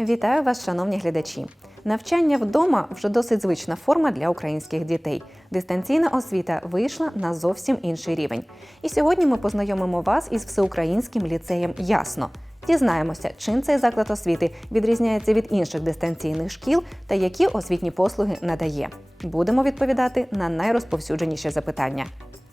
Вітаю вас, шановні глядачі. Навчання вдома вже досить звична форма для українських дітей. Дистанційна освіта вийшла на зовсім інший рівень. І сьогодні ми познайомимо вас із всеукраїнським ліцеєм Ясно. Дізнаємося, чим цей заклад освіти відрізняється від інших дистанційних шкіл та які освітні послуги надає. Будемо відповідати на найрозповсюдженіші запитання.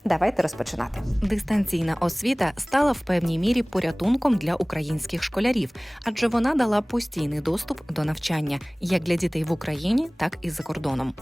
Давайте розпочинати. Дистанційна освіта стала в певній мірі порятунком для українських школярів, адже вона дала постійний доступ до навчання як для дітей в Україні, так і за кордоном.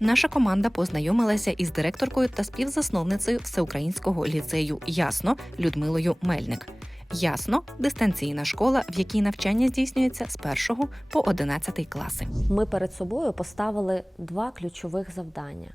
Наша команда познайомилася із директоркою та співзасновницею всеукраїнського ліцею Ясно Людмилою Мельник. Ясно дистанційна школа, в якій навчання здійснюється з 1 по 11 класи. Ми перед собою поставили два ключових завдання.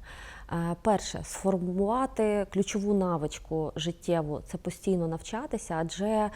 Е, Перше сформувати ключову навичку життєву це постійно навчатися, адже е,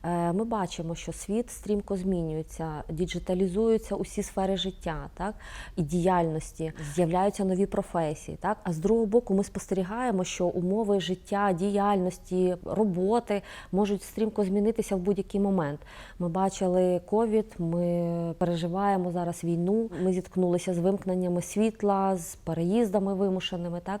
ми бачимо, що світ стрімко змінюється, діджиталізуються усі сфери життя, так і діяльності, з'являються нові професії. Так, а з другого боку, ми спостерігаємо, що умови життя, діяльності, роботи можуть стрімко змінитися в будь-який момент. Ми бачили ковід, ми переживаємо зараз війну. Ми зіткнулися з вимкненнями світла, з переїздами вимушеними. Так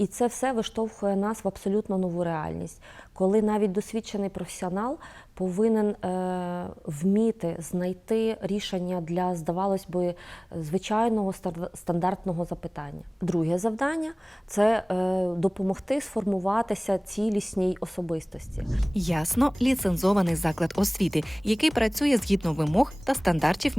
і це все виштовхує нас в абсолютно нову реальність, коли навіть досвідчений професіонал повинен е, вміти знайти рішення для, здавалось би, звичайного стандартного запитання. Друге завдання це е, допомогти сформуватися цілісній особистості. Ясно ліцензований заклад освіти, який працює згідно вимог та стандартів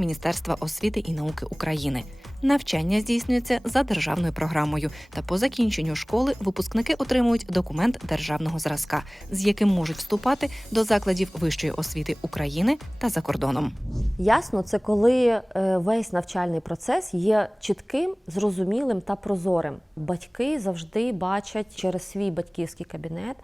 Міністерства освіти і науки України. Навчання здійснюється за державною програмою, та по закінченню школи випускники отримують документ державного зразка, з яким можуть вступати до закладів вищої освіти України та за кордоном. Ясно, це коли е, весь навчальний процес є чітким, зрозумілим та прозорим. Батьки завжди бачать через свій батьківський кабінет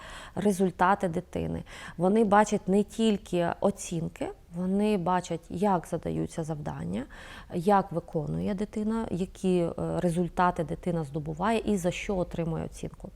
результати дитини. Вони бачать не тільки оцінки. Вони бачать, як задаються завдання, як виконує дитина, які е, результати дитина здобуває і за що отримує оцінку.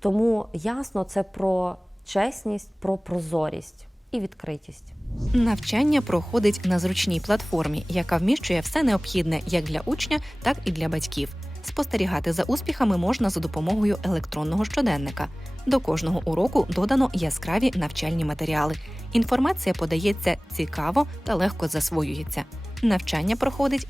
Тому ясно, це про чесність, про прозорість і відкритість. Навчання проходить на зручній платформі, яка вміщує все необхідне як для учня, так і для батьків. Спостерігати за успіхами можна за допомогою електронного щоденника. До кожного уроку додано яскраві навчальні матеріали. Інформація подається цікаво та легко засвоюється. Навчання проходить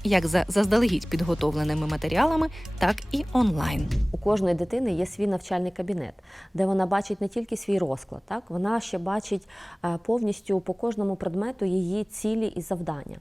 як за заздалегідь підготовленими матеріалами, так і онлайн. У кожної дитини є свій навчальний кабінет, де вона бачить не тільки свій розклад, так вона ще бачить е, повністю по кожному предмету її цілі і завдання.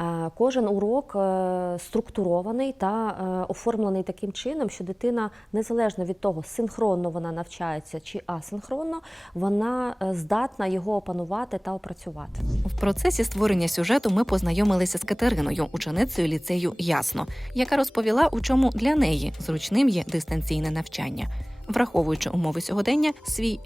Е, Кожен урок е, структурований та оформлений таким чином, що дитина, незалежно від того, синхронно вона навчається чи асинхронно, вона здатна його опанувати та опрацювати. В процесі створення сюжету ми познайомилися з Катериною, ученицею ліцею Ясно, яка розповіла, у чому для неї зручним є дистанційне навчання. Враховуючи умови сьогодення, свій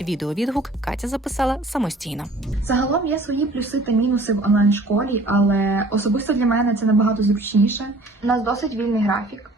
відеовідгук Катя записала самостійно. Загалом є свої плюси та мінуси в онлайн-школі, але особисто для мене це набагато зручніше. У нас досить вільний графік.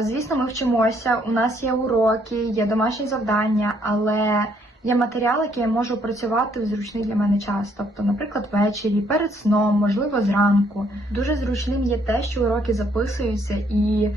Звісно, ми вчимося, у нас є уроки, є домашні завдання, але є матеріал, який я можу працювати в зручний для мене час. Тобто, наприклад, ввечері, перед сном, можливо, зранку. Дуже зручним є те, що уроки записуються, і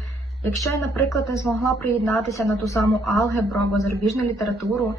якщо я, наприклад, не змогла приєднатися на ту саму алгебру або зарубіжну літературу,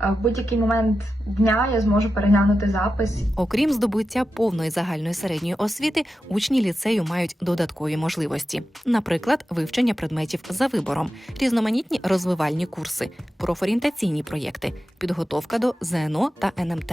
в будь-який момент дня я зможу переглянути запис Окрім здобуття повної загальної середньої освіти, учні ліцею мають додаткові можливості, наприклад, вивчення предметів за вибором, різноманітні розвивальні курси, профорієнтаційні проєкти, підготовка до ЗНО та НМТ.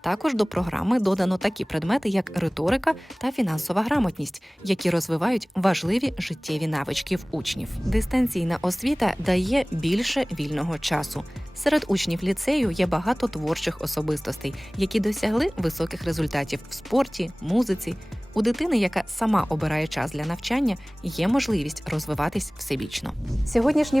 Також до програми додано такі предмети, як риторика та фінансова грамотність, які розвивають важливі життєві навички в учнів. Дистанційна освіта дає більше вільного часу. Серед учнів ліцею є багато творчих особистостей, які досягли високих результатів в спорті, музиці. У дитини, яка сама обирає час для навчання, є можливість розвиватись всебічно. Сьогоднішній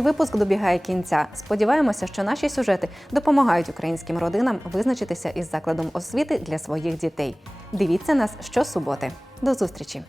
випуск добігає кінця. Сподіваємося, що наші сюжети допомагають українським родинам визначитися із закладом освіти для своїх дітей. Дивіться нас щосуботи. До зустрічі!